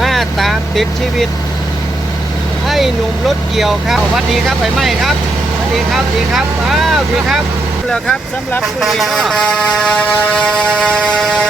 มาตามติดชีวิต ให้หนุ่มรถเกี่ยวครับสวัสดีครับไอ้ไม่ครับสวัสดีครับสวัสดีครับอ้าวสวัสดีครับแล้วครับสำหรับคุณนี่เนาะ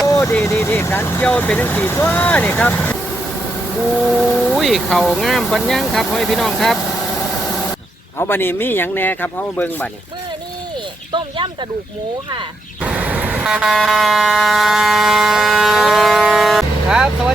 โอ้ดีดีดีการเกี่ยวเป็นทั้งสี่ตัวนี่ครับอุ้ยเข่างามปัญญังครับพ่อแม่พี่น้องครับ เอาบันนี้มีอย่างแน่ครับเอามาเบิ่งบัดนี้มือนี่ต้มยำกระดูกหมูค่ะครับสวัส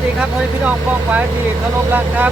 ดีครับพ่อแม่พี่น้องป้องไปที่เคารพรักครับ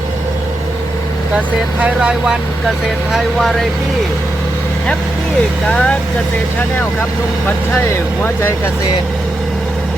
เกษตรไทยรายวันเกษตรไทยวาไรตี้แฮปปี้การเกษตรชาแนลครับลุงพันชัยหัวใจเกษตร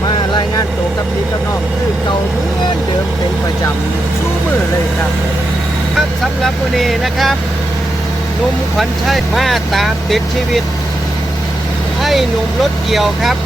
มารายงานตัวกับพี่กับน้องคือเก่าเหมือนเดิมเป็นประจำชูมือเลยครับ ครับสำหรับวันนี้นะครับนุ่มขวัญชัยมาตามติดชีวิต ให้หนุ่มรถเกี่ยวครับ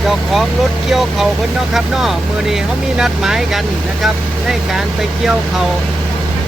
เจ้าของรถเกี่ยวเข่าเพิ่นเนาะครับเนาะมือนี้เขามีนัดหมายกันนะครับ ในการไปเกี่ยวเข่า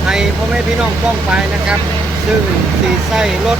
ให้พ่อแม่พี่น้องป้องไปนะครับ ซึ่งสีใส่รถ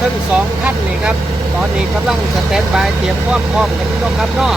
ทั้งสองคันนี่ครับ ตอนนี้กำลังสแตนบายเตรียมพร้อมพร้อมกันพี่น้องครับเนาะ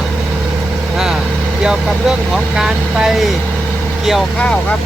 อ่าเกี่ยวกับเรื่องของการไปเกี่ยวข้าวครับ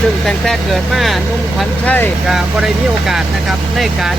ซึ่งแต่งแต่เกิดมานุ่มขวัญชัยกับบริมีโอกาสนะครับ ในการ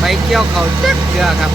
ไปเกี่ยวเขาเจ็กเดือครับ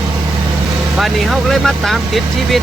บ้านนี้เขาก็เลยมาตามติดชีวิต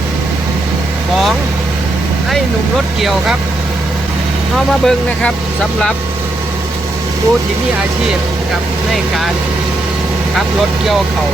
ของไอ้หนุ่มรถเกี่ยวครับเอามาเบิ่งนะครับสำหรับผู้ที่มีอาชีพนะครับในการขับรถเกี่ยวเขา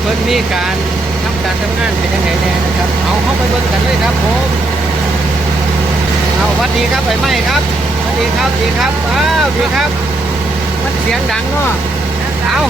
เพิ่นมีการทำการทำงานเป็นยังไงแน่นะครับ เอาเข้าไปเบิ่งกันเลยครับผมเอาสวัสดีครับไอ้ไม้ครับสวัสดีครับสวัสดีครับอ้าวสวัสดีครับ มันเสียงดังเนาะเอา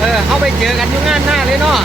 เออเข้าไปเจอกันอยู่งานหน้าเลยเนาะ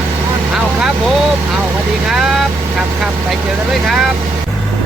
เอาครับผมเอาสวัสดีครับครับครับไปเจอกันเลยครับ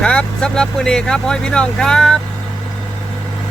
ครับสำหรับมื้อนี้ครับพ่อพี่น้องครับ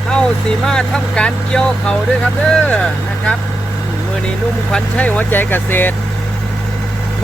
เข้าสีมาทำการเกี่ยวเขาด้วยครับเด้อนะครับมือนี้นุ่มขวัญชัยหัวใจเกษตร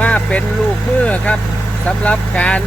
มาเป็นลูกมือครับสำหรับการ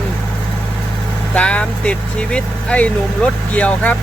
ตามติดชีวิตไอ้หนุ่มรถเกี่ยวครับ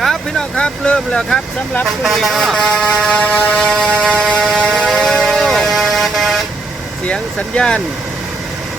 ครับพี่น้องครับเริ่มแล้วครับสำหรับมื้อนี้เนาะเสียงสัญญาณ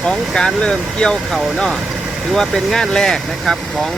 ของการเริ่มเกี่ยวเข่าเนาะถือว่าเป็นงานแรกนะครับของ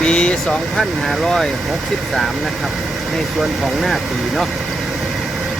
ปี 2563 นะครับ ในส่วนของหน้าปีเนาะ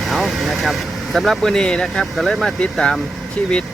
เอานะครับสำหรับวันนี้นะครับก็เลยมาติดตามชีวิต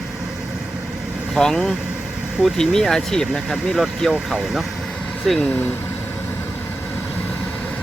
ของผู้ที่มีอาชีพนะครับ มีรถเกี่ยวเข่าเนาะซึ่ง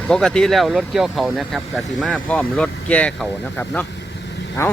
ปกติแล้วรถเกี่ยวเขานะครับกสิมาพร้อมรถแก่เขานะครับเนาะเอา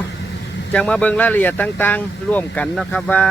จังมาเบิ่งรายละเอียดต่างๆ ร่วมกันนะครับว่า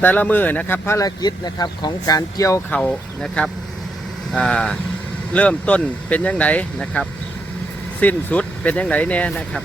แต่ละมือนะครับภารกิจนะครับของการเกี่ยวเขานะครับเริ่มต้นเป็นยังไงนะครับ สิ้นสุดเป็นยังไงแน่นะครับ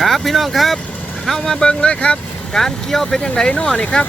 ครับพี่น้องครับเข้ามาเบิ่งเลยครับ การเกี่ยวเป็นยังไงน้อนี่ครับ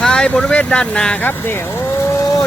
ภายบริเวณด้านหน้าครับนี่โอ้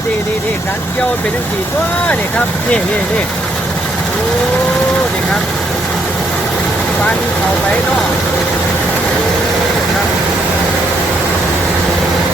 ดีดีดีการเกี่ยวเป็นยังสี่ตัวนี่ครับนี่นี่นี่โอ้นี่ครับ ฟันเข้าไปเนาะครับ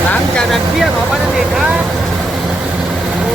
หลังจากนั้นเพี้ยงออกมาทันทีครับโอ้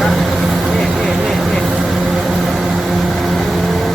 ครับนี่นี่นี่นี่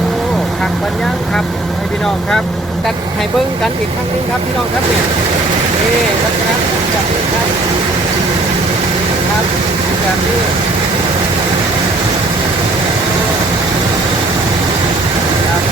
โอ้ขักบัญญังครับให้พี่น้องครับตัดให้เบิ้งกันอีกครั้งหนึงครับพี่น้องครับนี่นี่ลักษณะแบบนี้ครับครับแบบนี้ครับ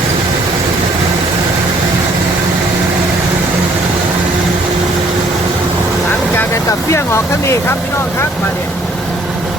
หลัง จากนั้นตับเฟี้ยงออกทั้งนี้ครับพี่น้องครับมาเนี่ย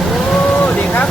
โอ้ดีครับ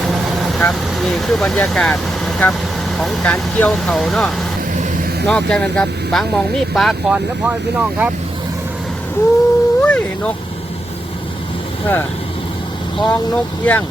ครับนี่คือบรรยากาศนะครับของการเกี่ยวเขาเนาะนอกจากนั้นครับบางมองมีปลาคอนและพ่อพี่น้องครับอุ้ยนกเออคลองนกเอี้ยง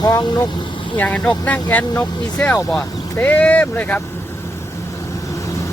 คลองนกอย่างนกนั่งแอนนกอีเซลบ่เต็มเลยครับ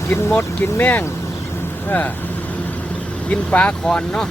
กินหมดกินแมงเออ กินปลาคอนเนาะ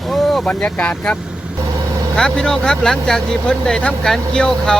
โอ้บรรยากาศครับ ครับพี่น้องครับหลังจากที่เพิ่นได้ทำการเกี่ยวเขา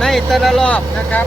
ในแต่ละรอบนะครับ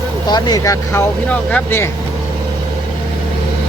ซึ่งตอนนี้กับเขาพี่น้องครับนี่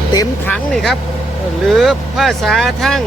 เต็มถังนี่ครับ หรือภาษาทั้ง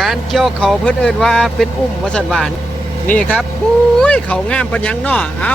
การเกี่ยวเขาเพิ่นเอินว่าเป็นอุ้มวัสันหวานนี่ครับอุ้ยเขางามปัญญังนาะเอา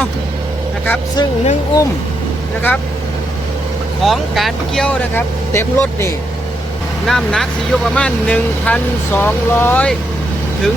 นะครับ ซึ่งหนึ่งอุ้มนะครับ ของการเกี่ยวนะครับ เต็มรถนี่ น้ำหนักสิอยู่ประมาณ 1,200 ถึง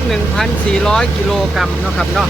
1,400 กิโลกรัมเนาะครับเนาะ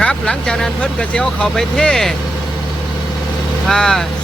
ครับหลังจากนั้นเพิ่นก็สิเอาเขาไปเท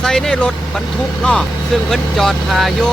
ใส่ในรถบรรทุกเนาะซึ่งเพิ่นจอดพายู่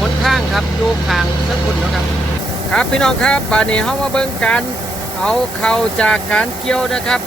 หนทางครับอยู่ข้างสักคนเนาะครับ ครับพี่น้องครับป่านนี้เฮามาเบิ่งการเอาเข่าจากการเกี่ยวนะครับ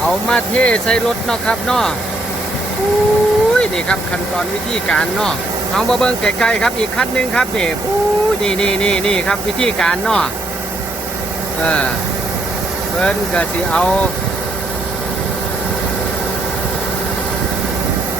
เอามาเทใส่รถเนาะครับเนาะอุ้ยนี่ครับขั้นตอนวิธีการเนาะ เอามาเบิงใกลๆครับอีกขั้นหนึ่งครับนี่อุ้นี่นี่นี่นี่ครับวิธีการเนาะเออเพิ่นก็สิเอา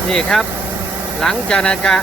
นี่ครับ หลังจากนั้นก็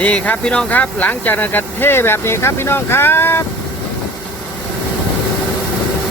นี่ครับพี่น้องครับ หลังจากนั้นก็เทแบบนี้ครับพี่น้องครับ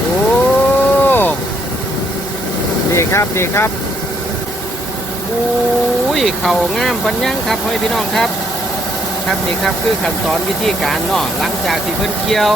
โอ้นี่ครับนี่ครับอุ้ยเข่างามปัญญังครับพ่อพี่น้องครับ ครับนี่ครับคือขั้นตอนวิธีการเนาะหลังจากที่เพิ่นเคี่ยว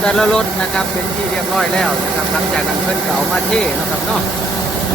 แต่ละรถนะครับเป็นที่เรียบร้อยแล้วนะครับ หลังจากนั้นเพิ่นก็เอามาเทนะครับเนาะ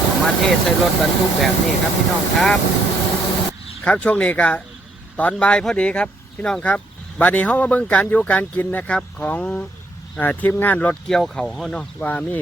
เอมาเทใส่รถบรรทุกแบบนี้ครับพี่น้องครับ ครับช่วงนี้ก็ตอนบ่ายพอดีครับพี่น้องครับบัดนี้เฮามาเบิ่งการอยู่การกินนะครับของอทีมงานรถเกี่ยวเขาเฮาเนาะว่ามี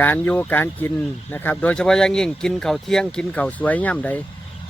การอยู่การกินนะครับ โดยเฉพาะอย่างยิ่งกินเขาเที่ยงกินเขาสวยย่ำใด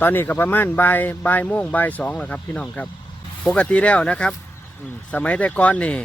ตอนนี้ก็ประมาณบ่ายบ่ายโมงบ่ายสองแล้วครับ พี่น้องครับ ปกติแล้วนะครับสมัยแต่ก่อนนี่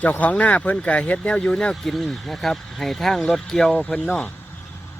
เจ้าของหน้าเพิ่นก็เฮ็ดแนวอยู่แนวกินนะครับให้ทางรถเกี่ยวเพิ่นนาะ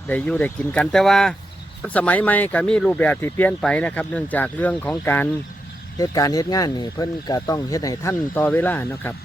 ได้อยู่ได้กินกันแต่ว่า สมัยใหม่ก็มีรูปแบบที่เปลี่ยนไปนะครับ เนื่องจากเรื่องของการเหตุการณ์เหตุงานนี่ เพิ่นก็ต้องเฮ็ดให้ท่านต่อเวลาเนาะครับ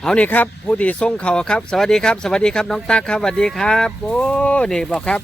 เอานี่ครับ ผู้ที่ส่งเขาครับ สวัสดีครับ สวัสดีครับน้องตักครับสวัสดีครับ โอ้นี่บอกครับ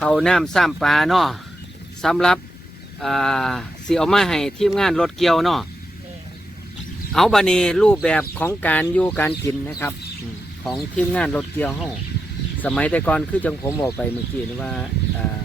เขาวน้ำซ้ำปลาเนาะสำหรับอ่าสิเอามาให้ทีมงานรถเกี่ยวเนาะแม่นเอาบานีรูปแบบของการอยู่การกินนะครับอืมของทีมงานรถเกี่ยวเฮาสมัยแต่ก่อนคือจังผมบอกไปเมื่อกี้นี่ว่าอ่า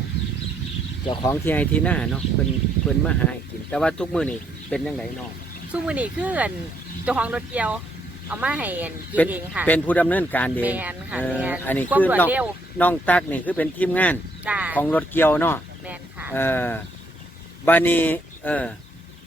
เจ้าของที่ไอที่หน้าเนาะเพิ่นเพิ่นมาหาให้กิน แต่ว่าทุกมื้อนี่เป็นยังไงเนาะสู้มือนี่คืออันเจ้าของรถเกียว เอามาให้อันกิเป็นนเองค่ะเป็นผู้ดำเนินการเอแมงนค่ะเอแมอนอันนี้ความคือรวดน้องเร็วน้องตักนี่คือเป็นทีมงานจ้าของรถเกี่ยวเนาะแมนค่ะ เออบานีเออ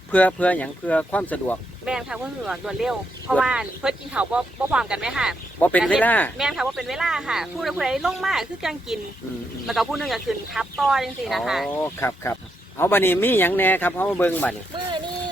เพื่อเพื่ออย่างเพื่อความสะดวกแมนค่ะว่าเหงื่อรวดเร็ว เพราะว่าเพิ่นกินเขาวบ่บ่พร้อมกันไหมค่ะบ่เป็นเวลา แมนค่ะว่าเป็นเวลาค่ะ อืม ผู้ใดผู้ใดลงมากคือกางกิน อืมอืม แล้วก็ผู้หนึงก็ขึ้นทับต่อจังซี่นะคะ อ๋อครับครับเอาบานีมีอย่างแน่ครับเอามาเบิ่งบัดนี้มื้อนี่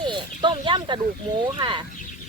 ต้มยำกระดูกหมูค่ะ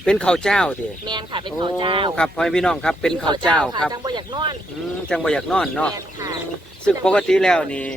เป็นข้าวเจ้าดิแมนค่ะเป็นข้าวเจ้าโอ้ครับพ่อแม่พี่น้องครับ เป็นข้าวเจ้าครับะจังบ่อยากนอนอืมจังบ่อยากนอนเนาะแม่นค่ะอืมซึ่งปกติแล้วนี่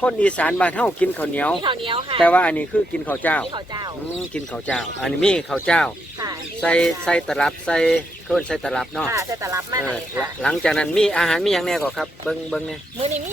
คนอีสานบ้านเฮากินข้าวเหนียว มีข้าวเหนียวค่ะแต่ว่าอันนี้คือกินข้าวเจ้ามีข้าวเจ้าอืมกินข้าวเจ้า อันนี้มีข้าวเจ้า ค่ะใส่ใส่ตลับใส่เครื่องใส่ตลับเนาะค่ะใส่ตลับมาเอให้อค่ะหลังจากนั้นมีอาหารมีอย่างแน่ก็ครับ เบิ่งเบิ่งเนี่ยมื้อนี้มี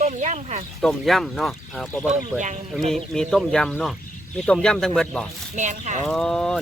ต้มยำค่ะ ต้มยำเนาะอ่าบ่บ่ต้องเปิดต้มยำ มีมีต้มยำเนาะ มีต้มยำทั้งเบิดบ่แมนค่ะ อ๋อ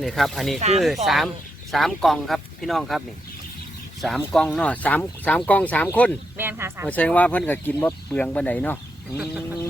นี่ครับ อันนี้คือสาสามมกล่องสามกล่องครับพี่น้องครับนี่สามกล่องเนาะสามสามกล่องสามคนแมนค่ะสามแสดงว่าเพิ่นก็กินบ่เปลืองปานใดเนาะอื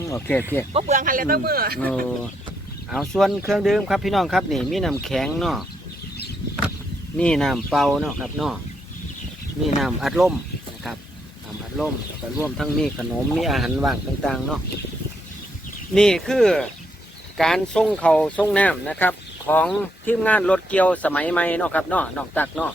มโอเคโอเค บ่เปลืองคันเลยต้องมือโอ้เอาส่วนเครื่องดื่มครับพี่น้องครับนี่มีน้ำแข็งเนาะมีน้ำเปล่าเนาะครับเนาะมีน้ำอัดลมนะครับน้ำอัดลมแล้วก็ร่วมทั้งมีขนมมีอาหารว่างต่างๆเนาะนี่คือ การส่งเขาวส่งน้ำนะครับ ของทีมงานรถเกี่ยวสมัยใหม่เนาะครับเนาะนอกตักเนาะ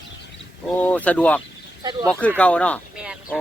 โอ้สะดวกสะดวกบอกคือเก่าเนาะแมนค่ะโอ้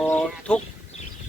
ทุก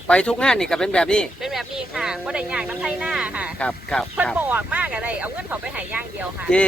ไปทุกงานนี่ก็เป็นแบบนี้ เป็นแบบนี้ค่ะบ่ได้ยากน้ำไทยหน้าค่ะครับครับคเพิ่นรับบอกมากอะไรเอาเงินเขาไปใหายอย่างเดียวค่ะ เจ้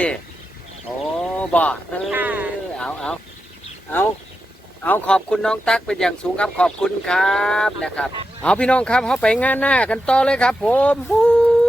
โอ้บ่เอค่ะ อเอาเอาเอาเอาขอบคุณน้องตั๊กเป็นอย่างสูงครับขอบคุณครับนะครับ เอาพี่น้องครับเขาไปงานหน้ากันต่อเลยครับ ผมปุ้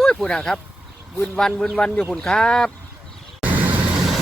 ยพูดนะครับ วินวันวินวันอยู่พุ่นครับ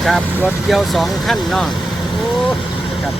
กับรถเกี่ยวสองขั้นเนาะโอ้ครับ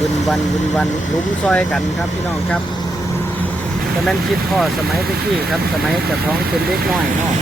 วินวันวินวันหลุมซอยกันครับพี่น้องครับแต่แม่นคิดพ่อสมัยเมื่อกี้ครับ สมัยจะท้องเป็นเล็กน้อยเนาะ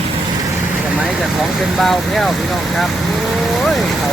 สมัยจะท้องเป็นเบาแพ้วพี่น้องครับโอ้ยเขา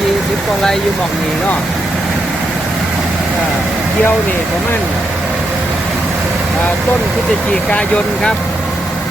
ยี่สิบกว่าไรอยู่หมองนี้เนาะเกี่ยวนี่ประมาณอ่าต้นพฤศจิกายนครับ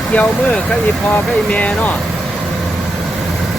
เกี่ยวมือก็อีพอก็อีแม่เนาะ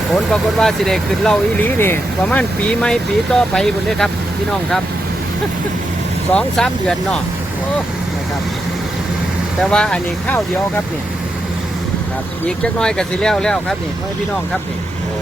ผลปรากฏว่าสิได้ขึ้นเล่าอีหลีนี่ ประมาณปีใหม่ปีต่อไปหมดเลยครับ พี่น้องครับสองสามเดือนเนาะโอ้นะครับ แต่ว่าอันนี้ข้าวเดียวครับนี่ครับอีกจักน้อยก็สิแล้วแล้วครับนี่พ่อแม่พี่น้องครับนี่โอ้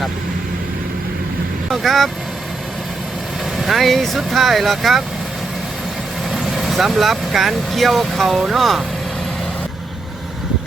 ครับน้องครับในสุดท้ายแล้วครับสำหรับการเกี่ยวเข่าเนาะ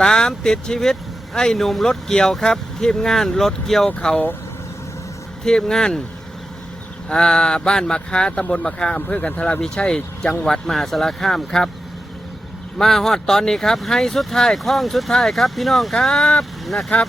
ตามติดชีวิตไอ้หนุ่มรถเกี่ยวครับ ทีมงานรถเกี่ยวเขาทีมงานาบ้านมะคาตำบลมะคาอำเภอกันทราวิชัย จังหวัดมหาสารคามครับ มาฮอดตอนนี้ครับให้สุดท้ายข้องสุดท้ายครับพี่น้องครับนะครับ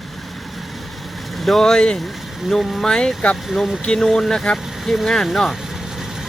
โดยหนุ่มไม้กับหนุ่มกินูนนะครับทีมงานเนาะ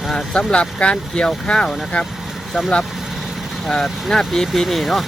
อ่าสำหรับการเกี่ยวข้าวนะครับสำหรับหน้าปีปีนี้เนาะ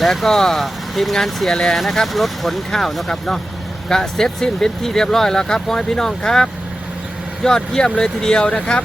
แล้วก็ทีมงานเสียแลนะครับรถขนข้าวนะครับเนาะก็เสร็จสิ้นเป็นที่เรียบร้อยแล้วครับพ่อแม่พี่น้องครับ ยอดเยี่ยมเลยทีเดียวนะครับ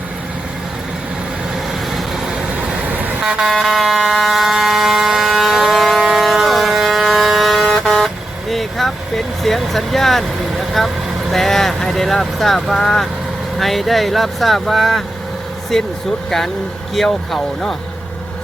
นี่ครับเป็นเสียงสัญญาณนะครับ แต่ให้ได้รับทราบว่าให้ได้รับทราบว่าสิ้นสุดการเกี่ยวเข่าเนาะ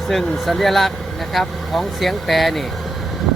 ซึ่งสัญลักษณ นะครับของเสียงแต่นี่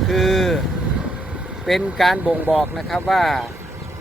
คือเป็นการบ่งบอกนะครับว่า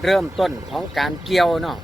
เริ่มต้นของการเกี่ยวเนาะ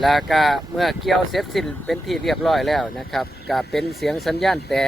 แล้วก็เมื่อเกี่ยวเสร็จสิ้นเป็นที่เรียบร้อยแล้วนะครับก็เป็นเสียงสัญญาณแต่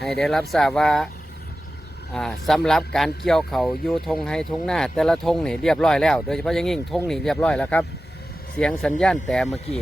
ให้ได้รับทราบว่าอ่าสำหรับการเกี่ยวเขาอยู่ทงให้ทงหน้า แต่ละทงนี่เรียบร้อยแล้ว โดยเฉพาะอยังยิ่งทงนี่เรียบร้อยแล้วครับ เสียงสัญญาณแต่เมื่อกี้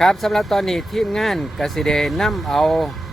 ครับสำหรับตอนนี้ทีมงานกสิเดนํเอาอ่า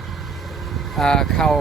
เขาว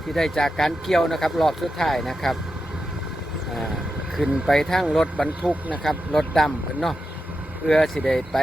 ที่ได้จากการเกี่ยวนะครับรอบสุดท้ายนะครับขึ้นไปทั้งรถบรรทุกนะครับรถดำเพิ่นเนาะเพื่อสิได้ไป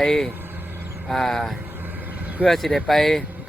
เพื่อสิได้ไป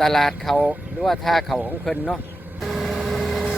ตลาดเขาหรือว่าท่าเขาของเพิ่นเนาะ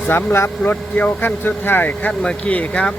สำหรับรถเกี่ยวขั้นสุดท้ายขั้นเมื่อกี้ครับ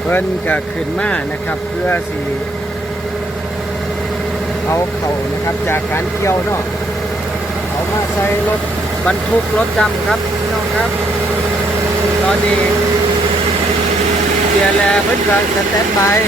เพิ่นก็ขึ้นมานะครับเพื่อสีเอาเขานะครับจากการเกี่ยวเนาะ เอามาใส่รถบรรทุกรถดำครับพี่น้องครับ ตอนนี้เสียแลเพิ่นกำลังสแตนบาย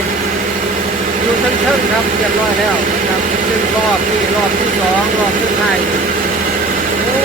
อยู่เชิงๆครับเรียบร้อยแล้วนะครับซึ่งรอบที่รอบที่สองรอบที่ท้ายโอ้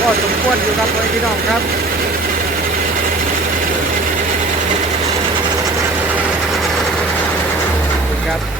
ก็สมควรอยู่ครับพี่น้องครับครับ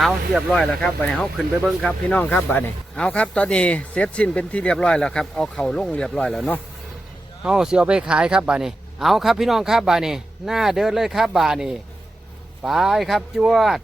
เอาเรียบร้อยแล้วครับบัดนี้เขาขึ้นไปเบิ้งครับพี่น้องครับบัดนี้เอาครับ ตอนนี้เซ็ตสิ้นเป็นที่เรียบร้อยแล้วครับเอาเข่าลงเรียบร้อยแล้วเนาะเอาเสียวไปขายครับบัดนี้ เอาครับพี่น้องครับบัดนี้ หน้าเดินเลยครับบัดนี้ไปครับจวด